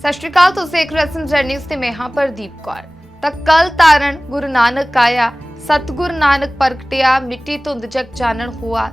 ਸਤਿ ਸ਼੍ਰੀ ਅਕਾਲ, ਤੁਸੀਂ ਦੇਖ ਰਹੇ ਹੋ ਜੈ ਤੇ ਮੈਂ ਹਾਂ ਪ੍ਰਦੀਪ ਕੌਰ। ਤਾਂ ਕਲ ਤਾਰਨ ਗੁਰੂ ਨਾਨਕ ਆਇਆ, ਸਤਿਗੁਰ ਨਾਨਕ ਪ੍ਰਗਟਿਆ ਮਿੱਟੀ ਧੁੰਦ ਜਗ ਚਾਨਣ ਹੁਆ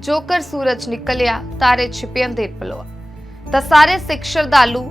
ਜੋ ਸੂਰਜ ਨਿਕਲਿਆ, ਤਾਰੇ ਛਿਪਿਆਂ ਦੇ ਪਲੋਆ। ਤਾਂ ਸਾਰੇ ਸਿੱਖ ਸ਼ਰਧਾਲੂ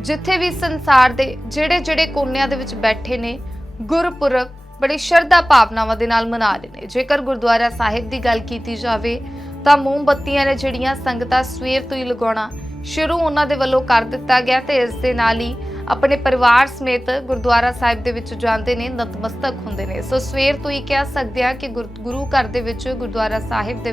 ਜਿੱਥੇ ਵੀ ਸੰਸਾਰ ਦੇ ਜਿਹੜੇ ਜਿਹੜੇ ਕੋਨਿਆਂ ਦੇ ਵਿੱਚ ਬੈਠੇ ਨੇ, ਗੁਰਪੁਰਬ ਬੜੀ ਸ਼ਰਧਾ ਭਾਵਨਾਵਾਂ ਦੇ ਨਾਲ ਮਨਾ ਰਹੇ ਨੇ। ਜੇਕਰ ਗੁਰਦੁਆਰਾ ਸਾਹਿਬ ਦੀ ਗੱਲ ਕੀਤੀ ਜਾਵੇ, ਤਾਂ ਮੋਮਬੱਤੀਆਂ ਨੇ ਜਿਹੜੀਆਂ ਸੰਗਤਾਂ ਸਵੇਰ ਤੋਂ ਹੀ ਲਗਾਉਣਾ ਸ਼ੁਰੂ ਉਹਨਾਂ ਦੇ ਵੱਲੋਂ ਕਰ ਦਿੱਤਾ ਗਿਆ ਤੇ ਇਸ ਦੇ ਨਾਲ ਹੀ ਆਪਣੇ ਪਰਿਵਾਰ ਸਮੇਤ ਗੁਰਦੁਆਰਾ ਸਾਹਿਬ ਦੇ ਵਿੱਚ ਜਾਂਦੇ ਨੇ, ਨਤਮਸਤਕ ਹੁੰਦੇ ਨੇ। ਸੋ ਸਵੇਰ ਤੋਂ ਹੀ ਕਹਿ ਸਕਦੇ ਆ ਕਿ ਗੁਰੂ ਘਰ ਦੇ ਵਿੱਚ, ਗੁਰਦੁਆਰਾ ਸਾਹਿਬ ਦੇ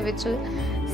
ਵਿੱਚ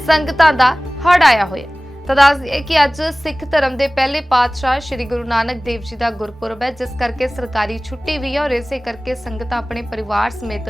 ਸੰਗਤਾਂ ਦਾ ਹੜ ਆਇਆ ਹੋਇਆ। ਤਾਂ ਦੱਸ ਦਈਏ ਕਿ ਅੱਜ ਸਿੱਖ ਧਰਮ ਦੇ ਪਹਿਲੇ ਪਾਤਸ਼ਾਹ ਸ੍ਰੀ ਗੁਰੂ ਨਾਨਕ ਦੇਵ ਜੀ ਦਾ ਗੁਰਪੁਰਬ ਹੈ, ਜਿਸ ਕਰਕੇ ਸਰਕਾਰੀ ਛੁੱਟੀ ਵੀ ਹੈ ਔਰ ਇਸੇ ਕਰਕੇ ਸੰਗਤਾਂ ਆਪਣੇ ਪਰਿਵਾਰ ਸਮੇਤ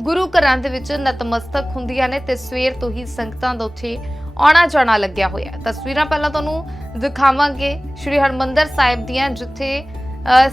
ਗੁਰੂ ਘਰਾਂ ਦੇ ਵਿੱਚ ਨਤਮਸਤਕ ਹੁੰਦੀਆਂ ਨੇ ਤੇ ਸਵੇਰ ਤੋਂ ਹੀ ਸੰਗਤਾਂ ਦਾ ਉੱਥੇ ਆਉਣਾ ਜਾਣਾ ਲੱਗਿਆ ਹੋਇਆ ਤਸਵੀਰਾਂ ਪਹਿਲਾਂ ਤੁਹਾਨੂੰ ਦਿਖਾਵਾਂਗੇ। ਸ੍ਰੀ ਹਰਮੰਦਰ ਸਾਹਿਬ ਦੀਆਂ ਜਿੱਥੇ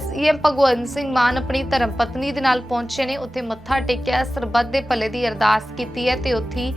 ਸੀਐਮ ਭਗਵੰਤ ਸਿੰਘ ਮਾਨ ਆਪਣੀ ਧਰਮ ਪਤਨੀ ਦੇ ਨਾਲ ਪਹੁੰਚੇ ਨੇ, ਉੱਥੇ ਮੱਥਾ ਟੇਕਿਆ, ਸਰਬੱਤ ਦੇ ਭਲੇ ਦੀ ਅਰਦਾਸ ਕੀਤੀ ਹੈ ਤੇ ਉੱਥੇ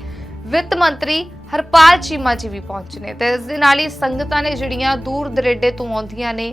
ਵਿੱਤ ਮੰਤਰੀ ਹਰਪਾਲ ਚੀਮਾ ਜੀ ਵੀ ਪਹੁੰਚੇ ਨੇ। ਤੇ ਇਸ ਦੇ ਨਾਲ ਹੀ ਸੰਗਤਾਂ ਨੇ ਜਿਹੜੀਆਂ ਦੂਰ ਦਰੇਡੇ ਤੋਂ ਆਉਂਦੀਆਂ ਨੇ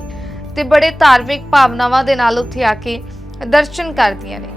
ਤੇ ਬੜੇ ਧਾਰਮਿਕ ਭਾਵਨਾਵਾਂ ਦੇ ਨਾਲ ਉੱਥੇ ਆ ਕੇ ਦਰਸ਼ਨ ਕਰਦੀਆਂ ਨੇ।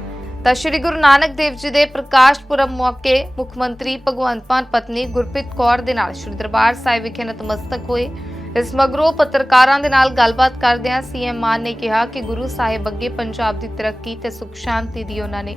ਤਾਂ ਸ਼੍ਰੀ ਗੁਰੂ ਨਾਨਕ ਦੇਵ ਜੀ ਦੇ ਪ੍ਰਕਾਸ਼ ਪੁਰਬ ਮੌਕੇ ਮੁੱਖ ਮੰਤਰੀ ਭਗਵੰਤ ਮਾਨ ਪਤਨੀ ਗੁਰਪ੍ਰੀਤ ਕੌਰ ਦੇ ਨਾਲ ਸ਼੍ਰੀ ਦਰਬਾਰ ਸਾਹਿਬ ਵਿਖੇ ਨਤਮਸਤਕ ਹੋਏ। ਇਸ ਮਗਰੋਂ ਪੱਤਰਕਾਰਾਂ ਦੇ ਨਾਲ ਗੱਲਬਾਤ ਕਰਦਿਆਂ ਸੀਐਮ ਮਾਨ ਨੇ ਕਿਹਾ ਕਿ ਗੁਰੂ ਸਾਹਿਬ ਅੱਗੇ ਪੰਜਾਬ ਦੀ ਤਰੱਕੀ ਤੇ ਸੁਖ ਸ਼ਾਂਤੀ ਦੀ ਉਹਨਾਂ ਨੇ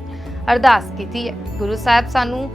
ਅਰਦਾਸ ਕੀਤੀ ਹੈ। ਗੁਰੂ ਸਾਹਿਬ ਸਾਨੂੰ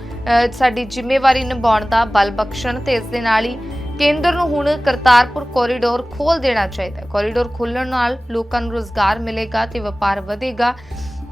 ਸਾਡੀ ਜ਼ਿੰਮੇਵਾਰੀ ਨਿਭਾਉਣ ਦਾ ਬਲ ਬਖਸ਼ਣ ਤੇ ਇਸ ਦੇ ਨਾਲ ਹੀ ਕੇਂਦਰ ਨੂੰ ਹੁਣ ਕਰਤਾਰਪੁਰ ਕੋਰੀਡੋਰ ਖੋਲ ਦੇਣਾ ਚਾਹੀਦਾ ਕੋਰੀਡੋਰ ਖੁੱਲਣ ਨਾਲ ਲੋਕਾਂ ਨੂੰ ਰੋਜ਼ਗਾਰ ਮਿਲੇਗਾ ਤੇ ਵਪਾਰ ਵਧੇਗਾ।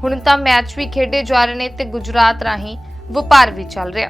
ਹੁਣ ਤਾਂ ਮੈਚ ਵੀ ਖੇਡੇ ਜਾ ਰਹੇ ਨੇ ਤੇ ਗੁਜਰਾਤ ਰਾਹੀਂ ਵਪਾਰ ਵੀ ਚੱਲ ਰਿਹਾ।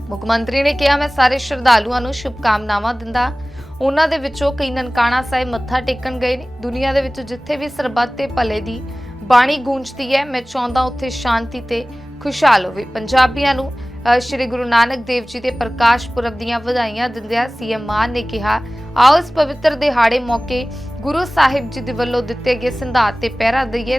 ਮੁੱਖ ਮੰਤਰੀ ਨੇ ਕਿਹਾ, ਮੈਂ ਸਾਰੇ ਸ਼ਰਧਾਲੂਆਂ ਨੂੰ ਸ਼ੁਭਕਾਮਨਾਵਾਂ ਦਿੰਦਾ। ਉਹਨਾਂ ਦੇ ਵਿੱਚੋਂ ਕਈ ਨਨਕਾਣਾ ਸਾਹਿਬ ਮੱਥਾ ਟੇਕਣ ਗਏ ਨੇ। ਦੁਨੀਆ ਦੇ ਵਿੱਚ ਜਿੱਥੇ ਵੀ ਸਰਬੱਤ ਤੇ ਭਲੇ ਦੀ ਬਾਣੀ ਗੂੰਜਦੀ ਹੈ, ਮੈਂ ਚਾਹੁੰਦਾ ਉੱਥੇ ਸ਼ਾਂਤੀ ਤੇ ਖੁਸ਼ਹਾਲ ਹੋਵੇ। ਪੰਜਾਬੀਆਂ ਨੂੰ ਸ਼੍ਰੀ ਗੁਰੂ ਨਾਨਕ ਦੇਵ ਜੀ ਦੇ ਪ੍ਰਕਾਸ਼ ਪੁਰਬ ਦੀਆਂ ਵਧਾਈਆਂ ਦਿੰਦਿਆਂ ਸੀਐਮ ਮਾਨ ਨੇ ਕਿਹਾ, ਆਓ ਇਸ ਪਵਿੱਤਰ ਦਿਹਾੜੇ ਮੌਕੇ ਗੁਰੂ ਸਾਹਿਬ ਜੀ ਦੇ ਵੱਲੋਂ ਦਿੱਤੇ ਗਏ ਸੰਧਾਤ ਤੇ ਪਹਿਰਾ ਦਈਏ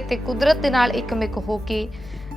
ਤੇ ਕੁਦਰਤ ਦੇ ਨਾਲ ਇੱਕਮਿਕ ਹੋ ਕੇ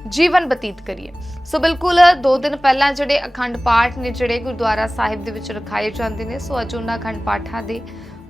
ਜੀਵਨ ਬਤੀਤ ਕਰੀਏ। ਸੋ ਬਿਲਕੁਲ ਦੋ ਦਿਨ ਪਹਿਲਾਂ ਜਿਹੜੇ ਅਖੰਡ ਪਾਠ ਨੇ, ਜਿਹੜੇ ਗੁਰਦੁਆਰਾ ਸਾਹਿਬ ਦੇ ਵਿੱਚ ਰਖਾਏ ਜਾਂਦੇ ਨੇ, ਸੋ ਅੱਜ ਉਹਨਾਂ ਅਖੰਡ ਪਾਠਾਂ ਦੇ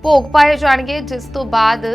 ਭੋਗ ਪਾਏ ਜਾਣਗੇ, ਜਿਸ ਤੋਂ ਬਾਅਦ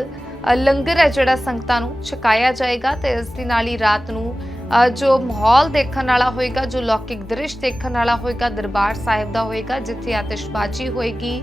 ਲੰਗਰ ਹੈ ਜਿਹੜਾ ਸੰਗਤਾਂ ਨੂੰ ਛਕਾਇਆ ਜਾਏਗਾ ਤੇ ਇਸ ਦੇ ਨਾਲ ਹੀ ਰਾਤ ਨੂੰ ਜੋ ਮਾਹੌਲ ਦੇਖਣ ਵਾਲਾ ਹੋਏਗਾ, ਜੋ ਲੌਕਿਕ ਦ੍ਰਿਸ਼ ਦੇਖਣ ਵਾਲਾ ਹੋਏਗਾ, ਦਰਬਾਰ ਸਾਹਿਬ ਦਾ ਹੋਏਗਾ, ਜਿੱਥੇ ਆਤਿਸ਼ਬਾਜ਼ੀ ਹੋਏਗੀ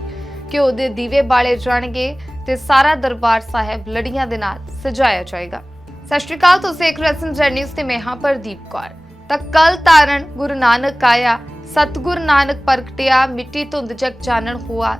ਘਿਓ ਦੇ ਦੀਵੇ ਬਾਲੇ ਜਾਣਗੇ ਤੇ ਸਾਰਾ ਦਰਬਾਰ ਸਾਹਿਬ ਲੜੀਆਂ ਦੇ ਨਾਲ ਸਜਾਇਆ ਜਾਏਗਾ। ਸਤਿ ਸ਼੍ਰੀ ਅਕਾਲ, ਤੁਸੀਂ ਦੇਖ ਰਹੇ ਹੋ ਤੇ ਮੈਂ ਹਾਂ ਪ੍ਰਦੀਪ ਕੌਰ। ਤਾਂ ਕਲ ਤਾਰਨ ਗੁਰੂ ਨਾਨਕ ਆਇਆ, ਸਤਿਗੁਰ ਨਾਨਕ ਪ੍ਰਗਟਿਆ ਮਿੱਟੀ ਧੁੰਦ ਜਗ ਚਾਨਣ ਹੁਆ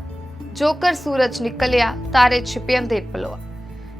ਜੋ ਸੂਰਜ ਨਿਕਲਿਆ, ਤਾਰੇ ਛਿਪਿਆਂ ਦੇ ਪਲੋਆ।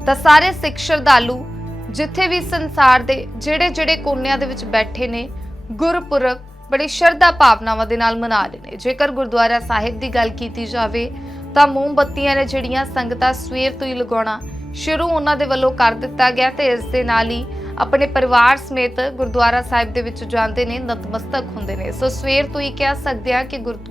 ਤਾਂ ਸਾਰੇ ਸਿੱਖ ਸ਼ਰਧਾਲੂ ਜਿੱਥੇ ਵੀ ਸੰਸਾਰ ਦੇ ਜਿਹੜੇ ਜਿਹੜੇ ਕੋਨਿਆਂ ਦੇ ਵਿੱਚ ਬੈਠੇ ਨੇ, ਗੁਰਪੁਰਬ ਬੜੀ ਸ਼ਰਧਾ ਭਾਵਨਾਵਾਂ ਦੇ ਨਾਲ ਮਨਾ ਰਹੇ ਨੇ। ਜੇਕਰ ਗੁਰਦੁਆਰਾ ਸਾਹਿਬ ਦੀ ਗੱਲ ਕੀਤੀ ਜਾਵੇ, ਤਾਂ ਮੋਮਬੱਤੀਆਂ ਨੇ ਜਿਹੜੀਆਂ ਸੰਗਤਾਂ ਸਵੇਰ ਤੋਂ ਹੀ ਲਗਾਉਣਾ ਸ਼ੁਰੂ ਉਹਨਾਂ ਦੇ ਵੱਲੋਂ ਕਰ ਦਿੱਤਾ ਗਿਆ ਤੇ ਇਸ ਦੇ ਨਾਲ ਹੀ ਆਪਣੇ ਪਰਿਵਾਰ ਸਮੇਤ ਗੁਰਦੁਆਰਾ ਸਾਹਿਬ ਦੇ ਵਿੱਚ ਜਾਂਦੇ ਨੇ, ਨਤਮਸਤਕ ਹੁੰਦੇ ਨੇ। ਸੋ ਸਵੇਰ ਤੋਂ ਹੀ ਕਹਿ ਸਕਦੇ ਆ ਕਿ ਗੁਰ-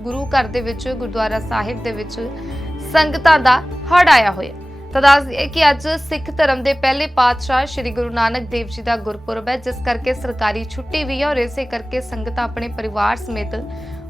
ਗੁਰੂ ਘਰ ਦੇ ਵਿੱਚ, ਗੁਰਦੁਆਰਾ ਸਾਹਿਬ ਦੇ ਵਿੱਚ ਸੰਗਤਾਂ ਦਾ ਹੜ ਆਇਆ ਹੋਇਆ। ਤਾਂ ਦੱਸ ਦਈਏ ਕਿ ਅੱਜ ਸਿੱਖ ਧਰਮ ਦੇ ਪਹਿਲੇ ਪਾਤਸ਼ਾਹ ਸ੍ਰੀ ਗੁਰੂ ਨਾਨਕ ਦੇਵ ਜੀ ਦਾ ਗੁਰਪੁਰਬ ਹੈ, ਜਿਸ ਕਰਕੇ ਸਰਕਾਰੀ ਛੁੱਟੀ ਵੀ ਹੈ ਔਰ ਇਸੇ ਕਰਕੇ ਸੰਗਤਾਂ ਆਪਣੇ ਪਰਿਵਾਰ ਸਮੇਤ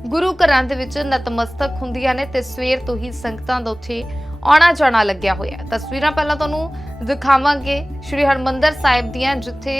ਗੁਰੂ ਘਰਾਂ ਦੇ ਵਿੱਚ ਨਤਮਸਤਕ ਹੁੰਦੀਆਂ ਨੇ ਤੇ ਸਵੇਰ ਤੋਂ ਹੀ ਸੰਗਤਾਂ ਦਾ ਉੱਥੇ ਆਉਣਾ ਜਾਣਾ ਲੱਗਿਆ ਹੋਇਆ ਤਸਵੀਰਾਂ ਪਹਿਲਾਂ ਤੁਹਾਨੂੰ ਦਿਖਾਵਾਂਗੇ। ਸ੍ਰੀ ਹਰਮੰਦਰ ਸਾਹਿਬ ਦੀਆਂ ਜਿੱਥੇ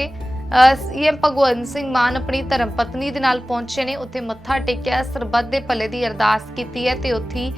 ਸੀਐਮ ਭਗਵੰਤ ਸਿੰਘ ਮਾਨ ਆਪਣੀ ਧਰਮ ਪਤਨੀ ਦੇ ਨਾਲ ਪਹੁੰਚੇ ਨੇ, ਉੱਥੇ ਮੱਥਾ ਟੇਕਿਆ, ਸਰਬੱਤ ਦੇ ਭਲੇ ਦੀ ਅਰਦਾਸ ਕੀਤੀ ਹੈ ਤੇ ਉੱਥੇ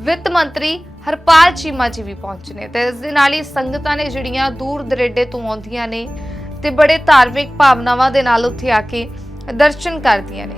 ਵਿੱਤ ਮੰਤਰੀ ਹਰਪਾਲ ਚੀਮਾ ਜੀ ਵੀ ਪਹੁੰਚੇ ਨੇ ਤੇ ਇਸ ਦੇ ਨਾਲ ਹੀ ਸੰਗਤਾਂ ਨੇ ਜਿਹੜੀਆਂ ਦੂਰ ਦਰੇਡੇ ਤੋਂ ਆਉਂਦੀਆਂ ਨੇ ਤੇ ਬੜੇ ਧਾਰਮਿਕ ਭਾਵਨਾਵਾਂ ਦੇ ਨਾਲ ਉੱਥੇ ਆ ਕੇ ਦਰਸ਼ਨ ਕਰਦੀਆਂ ਨੇ।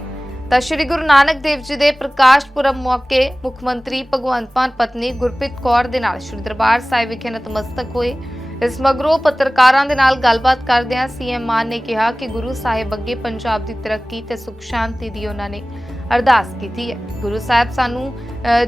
ਤਾਂ ਸ਼੍ਰੀ ਗੁਰੂ ਨਾਨਕ ਦੇਵ ਜੀ ਦੇ ਪ੍ਰਕਾਸ਼ ਪੁਰਬ ਮੌਕੇ ਮੁੱਖ ਮੰਤਰੀ ਭਗਵੰਤ ਮਾਨ ਪਤਨੀ ਗੁਰਪ੍ਰੀਤ ਕੌਰ ਦੇ ਨਾਲ ਸ਼੍ਰੀ ਦਰਬਾਰ ਸਾਹਿਬ ਵਿਖੇ ਨਤਮਸਤਕ ਹੋਏ। ਇਸ ਮਗਰੋਂ ਪੱਤਰਕਾਰਾਂ ਦੇ ਨਾਲ ਗੱਲਬਾਤ ਕਰਦਿਆਂ ਸੀਐਮ ਮਾਨ ਨੇ ਕਿਹਾ ਕਿ ਗੁਰੂ ਸਾਹਿਬ ਅੱਗੇ ਪੰਜਾਬ ਦੀ ਤਰੱਕੀ ਤੇ ਸੁਖ ਸ਼ਾਂਤੀ ਦੀ ਉਹਨਾਂ ਨੇ ਅਰਦਾਸ ਕੀਤੀ ਹੈ। ਗੁਰੂ ਸਾਹਿਬ ਸਾਨੂੰ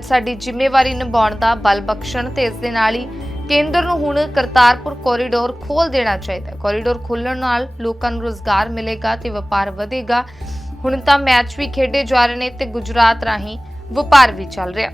ਸਾਡੀ ਜ਼ਿੰਮੇਵਾਰੀ ਨਿਭਾਉਣ ਦਾ ਬਲ ਬਖਸ਼ਣ ਤੇ ਇਸ ਦੇ ਨਾਲ ਹੀ ਕੇਂਦਰ ਨੂੰ ਹੁਣ ਕਰਤਾਰਪੁਰ ਕੋਰੀਡੋਰ ਖੋਲ ਦੇਣਾ ਚਾਹੀਦਾ ਕੋਰੀਡੋਰ ਖੁੱਲਣ ਨਾਲ ਲੋਕਾਂ ਨੂੰ ਰੋਜ਼ਗਾਰ ਮਿਲੇਗਾ ਤੇ ਵਪਾਰ ਵਧੇਗਾ। ਹੁਣ ਤਾਂ ਮੈਚ ਵੀ ਖੇਡੇ ਜਾ ਰਹੇ ਨੇ ਤੇ ਗੁਜਰਾਤ ਰਾਹੀਂ ਵਪਾਰ ਵੀ ਚੱਲ ਰਿਹਾ।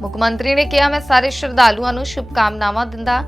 ਮੁੱਖ ਮੰਤਰੀ ਨੇ ਕਿਹਾ, ਮੈਂ ਸਾਰੇ ਸ਼ਰਧਾਲੂਆਂ ਨੂੰ ਸ਼ੁਭਕਾਮਨਾਵਾਂ ਦਿੰਦਾ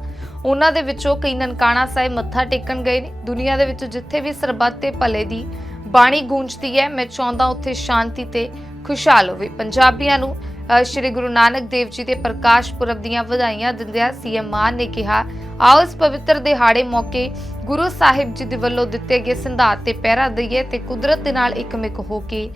ਉਹਨਾਂ ਦੇ ਵਿੱਚੋਂ ਕਈ ਨਨਕਾਣਾ ਸਾਹਿਬ ਮੱਥਾ ਟੇਕਣ ਗਏ ਨੇ। ਦੁਨੀਆ ਦੇ ਵਿੱਚ ਜਿੱਥੇ ਵੀ ਸਰਬੱਤ ਤੇ ਭਲੇ ਦੀ ਬਾਣੀ ਗੂੰਜਦੀ ਹੈ ਮੈਂ ਚਾਹੁੰਦਾ ਉੱਥੇ ਸ਼ਾਂਤੀ ਤੇ ਖੁਸ਼ਹਾਲ ਹੋਵੇ। ਪੰਜਾਬੀਆਂ ਨੂੰ ਅ, ਸ਼੍ਰੀ ਗੁਰੂ ਨਾਨਕ ਦੇਵ ਜੀ ਦੇ ਪ੍ਰਕਾਸ਼ ਪੁਰਬ ਦੀਆਂ ਵਧਾਈਆਂ ਦਿੰਦਿਆਂ ਸੀਐਮ ਮਾਨ ਨੇ ਕਿਹਾ ਆਓ ਇਸ ਪਵਿੱਤਰ ਦਿਹਾੜੇ ਮੌਕੇ ਗੁਰੂ ਸਾਹਿਬ ਜੀ ਦੇ ਵੱਲੋਂ ਦਿੱਤੇ ਗਏ ਸਿੰਧਾਤ ਤੇ ਪਹਿਰਾ ਦਈਏ ਤੇ ਕੁਦਰਤ ਦੇ ਨਾਲ ਇੱਕਮਿਕ ਹੋ ਕੇ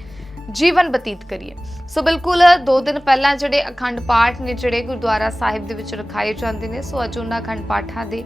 ਜੀਵਨ ਬਤੀਤ ਕਰੀਏ। ਸੋ ਬਿਲਕੁਲ ਦੋ ਦਿਨ ਪਹਿਲਾਂ ਜਿਹੜੇ ਅਖੰਡ ਪਾਠ ਨੇ, ਜਿਹੜੇ ਗੁਰਦੁਆਰਾ ਸਾਹਿਬ ਦੇ ਵਿੱਚ ਰਖਾਏ ਜਾਂਦੇ ਨੇ, ਸੋ ਅੱਜ ਉਹਨਾਂ ਅਖੰਡ ਪਾਠਾਂ ਦੇ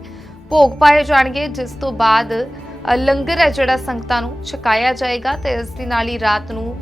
ਭੋਗ ਪਾਏ ਜਾਣਗੇ, ਜਿਸ ਤੋਂ ਬਾਅਦ ਲੰਗਰ ਹੈ ਜਿਹੜਾ ਸੰਗਤਾਂ ਨੂੰ ਛਕਾਇਆ ਜਾਏਗਾ ਤੇ ਇਸ ਦੇ ਨਾਲ ਹੀ ਰਾਤ ਨੂੰ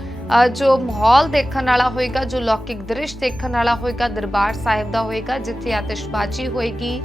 ਜੋ ਮਾਹੌਲ ਦੇਖਣ ਵਾਲਾ ਹੋਏਗਾ, ਜੋ ਲੌਕਿਕ ਦ੍ਰਿਸ਼ ਦੇਖਣ ਵਾਲਾ ਹੋਏਗਾ, ਦਰਬਾਰ ਸਾਹਿਬ ਦਾ ਹੋਏਗਾ, ਜਿੱਥੇ ਆਤਿਸ਼ਬਾਜ਼ੀ ਹੋਏਗੀ,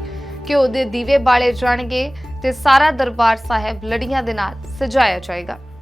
ਘਿਓ ਦੇ ਦੀਵੇ ਬਾਲੇ ਜਾਣਗੇ ਤੇ ਸਾਰਾ ਦਰਬਾਰ ਸਾਹਿਬ ਲੜੀਆਂ ਦੇ ਨਾਲ ਸਜਾਇਆ ਜਾਏਗਾ।